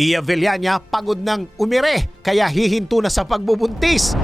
Iya Villania pagod ng umire kaya hihinto na sa pagbubuntis.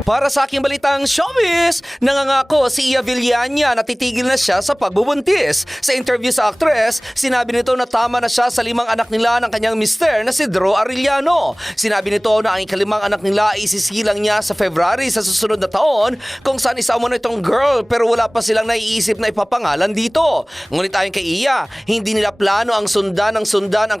Para sa aking balitang showbiz, nangangako si Iya Villania na titigil na siya sa pagbubuntis. Sa interview sa actress, sinabi nito na tama na siya sa limang anak nila ng kanyang mister na si Dro Arellano. Sinabi nito na ang ikalimang anak nila ay isisilang niya sa February sa susunod na taon kung saan isa mo itong girl pero wala pa silang naiisip na ipapangalan dito. Ngunit ayon kay Iya, hindi nila plano ang sundan ng sundan ang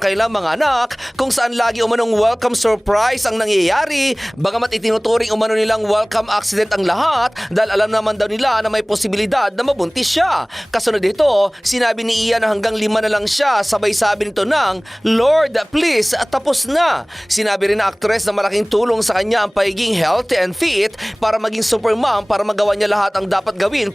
kailang mga anak kung saan lagi umanong welcome surprise ang nangyayari bagamat itinuturing umano nilang welcome accident ang lahat dahil alam naman daw nila na may posibilidad na mabuntis siya. Kasunod dito, sinabi ni Iya na hanggang lima na lang siya sabay sabi nito ng Lord please tapos na. Sinabi rin na actress na malaking tulong sa kanya ang pagiging healthy and fit para maging supermom para magawa niya lahat ang dapat gawin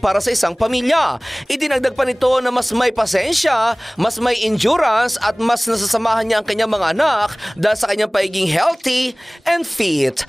para sa isang pamilya. Idinagdag pa nito na mas may pasensya, mas may endurance at mas nasasamahan niya ang kanyang mga anak dahil sa kanyang pagiging healthy and fit.